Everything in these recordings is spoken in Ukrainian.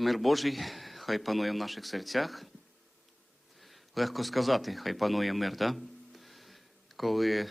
Мир Божий, хай панує в наших серцях. Легко сказати, хай панує мир, так? Коли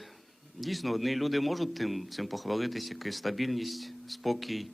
дійсно одні люди можуть тим, цим похвалитися, якась стабільність, спокій,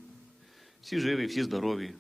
всі живі, всі здорові.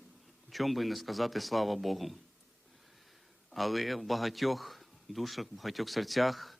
Чому би не сказати слава Богу. Але в багатьох душах, в багатьох серцях,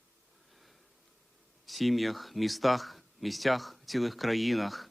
сім'ях, містах, місцях, цілих країнах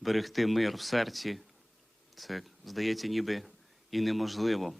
берегти мир в серці. Це, здається, ніби і неможливо.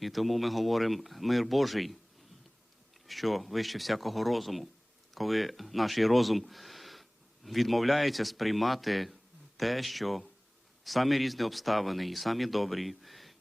І тому ми говоримо мир Божий, що вище всякого розуму, коли наш розум відмовляється сприймати те, що самі різні обставини, і самі добрі,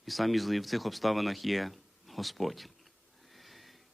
і самі злі в цих обставинах є Господь.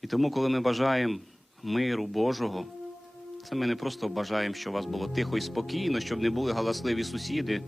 І тому, коли ми бажаємо миру Божого, це ми не просто бажаємо, щоб у вас було тихо і спокійно, щоб не були галасливі сусіди,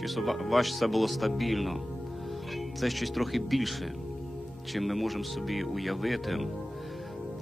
чи щоб ва- ваше все було стабільно. Це щось трохи більше, чим ми можемо собі уявити.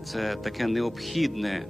Це таке необхідне,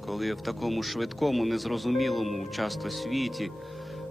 коли в такому швидкому, незрозумілому часто світі,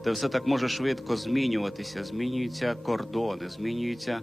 де все так може швидко змінюватися, змінюються кордони, змінюються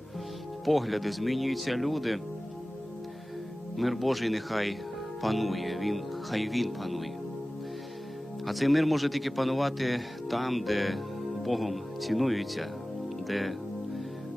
погляди, змінюються люди. Мир Божий нехай панує, він, хай він панує. А цей мир може тільки панувати там, де Богом цінуються, де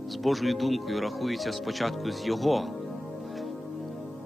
з Божою думкою рахуються спочатку з Його,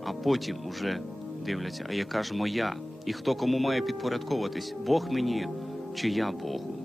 а потім уже дивляться, а яка ж моя? І хто кому має підпорядковуватись? Бог мені чи я Богу?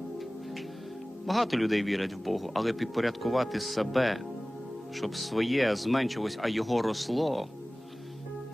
Багато людей вірять в Богу, але підпорядкувати себе, щоб своє зменшилось, а його росло,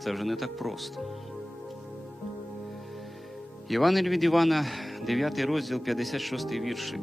це вже не так просто. Євангелій від Івана, 9 розділ, 56 віршик.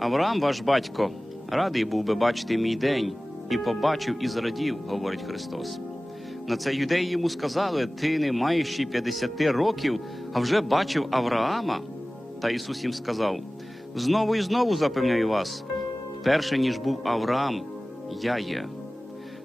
Авраам, ваш батько, радий був би бачити мій день, і побачив і зрадів, говорить Христос. На це юдеї йому сказали: Ти не маєш ще 50 років, а вже бачив Авраама. Та Ісус їм сказав: Знову і знову запевняю вас, перше ніж був Авраам, я є.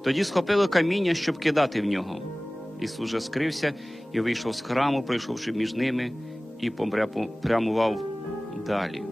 Тоді схопили каміння, щоб кидати в нього. Ісус же скрився і вийшов з храму, пройшовши між ними, і помряпу- прямував далі.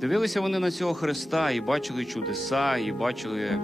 Дивилися вони на цього Христа і бачили чудеса, і бачили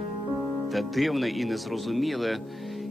те дивне і незрозуміле,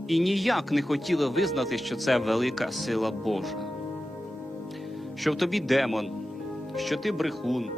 і ніяк не хотіли визнати, що це велика сила Божа. Що в тобі демон, що ти брехун,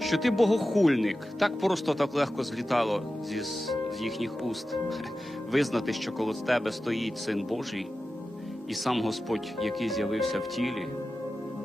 що ти богохульник. Так просто так легко злітало зі, з їхніх уст. Визнати, що коло тебе стоїть син Божий і сам Господь, який з'явився в тілі,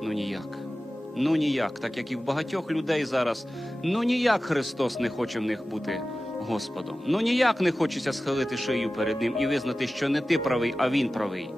ну ніяк. Ну ніяк, так як і в багатьох людей зараз, ну ніяк Христос не хоче в них бути Господом. Ну ніяк не хочеться схилити шию перед Ним і визнати, що не ти правий, а Він правий.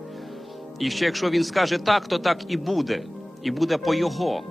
І ще якщо Він скаже так, то так і буде, і буде по Його.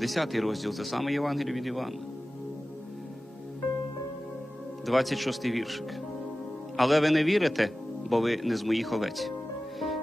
Десятий розділ це саме Євангеліє від Івана. 26 віршик. Але ви не вірите, бо ви не з моїх овець.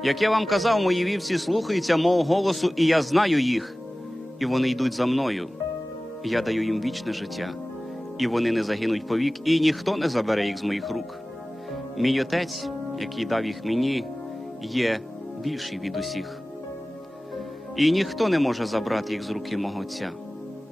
Як я вам казав, мої вівці слухаються мого голосу, і я знаю їх, і вони йдуть за мною. Я даю їм вічне життя, і вони не загинуть повік, і ніхто не забере їх з моїх рук. Мій отець, який дав їх мені, є більший від усіх. І ніхто не може забрати їх з руки мого отця.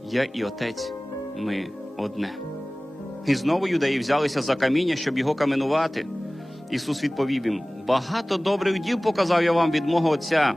Я і отець, ми одне. І знову юдеї взялися за каміння, щоб його каменувати. Ісус відповів їм: багато добрих діл показав я вам від мого Отця.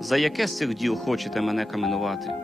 За яке з цих діл хочете мене каменувати?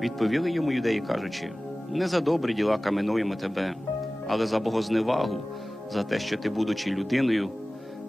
Відповіли йому юдеї, кажучи: не за добрі діла каменуємо тебе, але за богозневагу, за те, що ти, будучи людиною,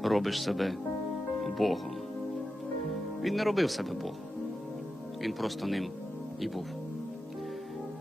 робиш себе Богом. Він не робив себе Богом, він просто ним і був.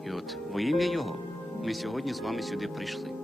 І от во ім'я Його ми сьогодні з вами сюди прийшли.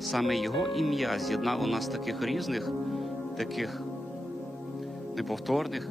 Саме Його ім'я з'єднало нас таких різних, таких неповторних,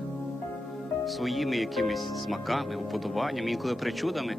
своїми якимись смаками, уподобаннями, інколи причудами.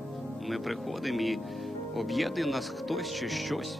Ми приходимо і об'єднує нас хтось чи щось.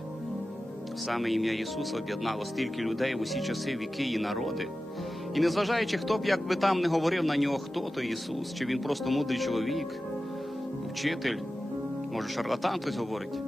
Саме ім'я Ісуса об'єднало стільки людей в усі часи, віки і народи. І незважаючи, хто б як би там не говорив на нього, хто то Ісус, чи він просто мудрий чоловік, вчитель, може, шарлатан хтось говорить,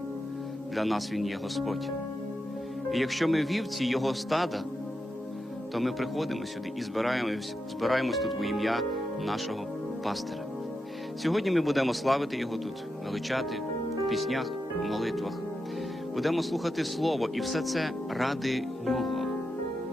для нас Він є Господь. І якщо ми вівці Його стада, то ми приходимо сюди і збираємось, збираємось тут во ім'я нашого пастора. Сьогодні ми будемо славити його тут, величати в піснях, в молитвах. Будемо слухати Слово, і все це ради нього.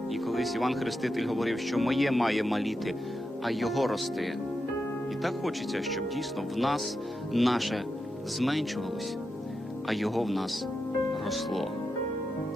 І колись Іван Хреститель говорив, що моє має маліти, а його рости. І так хочеться, щоб дійсно в нас наше зменшувалося, а його в нас росло.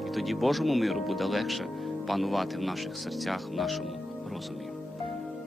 І тоді Божому миру буде легше панувати в наших серцях, в нашому розумі.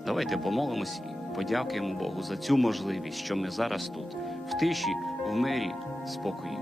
Давайте помолимось і подякуємо Богу за цю можливість, що ми зараз тут, в тиші, в мирі, спокої.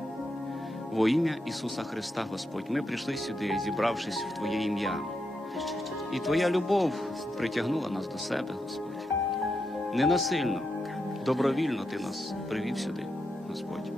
Во ім'я Ісуса Христа, Господь, ми прийшли сюди, зібравшись в Твоє ім'я. І Твоя любов притягнула нас до себе, Господь. Ненасильно, добровільно Ти нас привів сюди, Господь.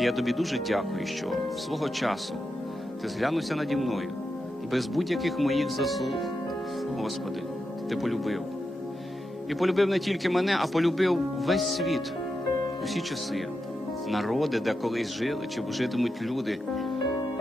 І я тобі дуже дякую, що свого часу ти зглянувся наді мною, без будь-яких моїх заслуг, Господи, ти полюбив. І полюбив не тільки мене, а полюбив весь світ, усі часи, народи, де колись жили чи житимуть люди,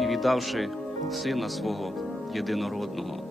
і віддавши сина свого єдинородного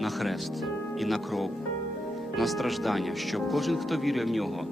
на хрест і на кров, на страждання, щоб кожен, хто вірив в нього,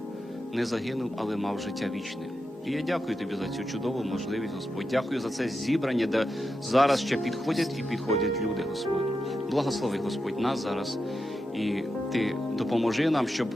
не загинув, але мав життя вічне. І я дякую тобі за цю чудову можливість, Господь. Дякую за це зібрання, де зараз ще підходять і підходять люди, Господь. Благослови, Господь, нас зараз. І ти допоможи нам, щоб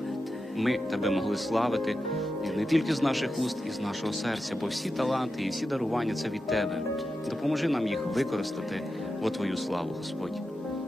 ми тебе могли славити і не тільки з наших уст, і з нашого серця, бо всі таланти і всі дарування це від тебе. Допоможи нам їх використати во Твою славу, Господь.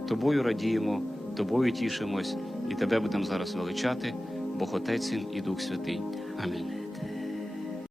Тобою радіємо, тобою тішимось, і тебе будемо зараз величати, Бог Отець і Дух Святий. Амінь.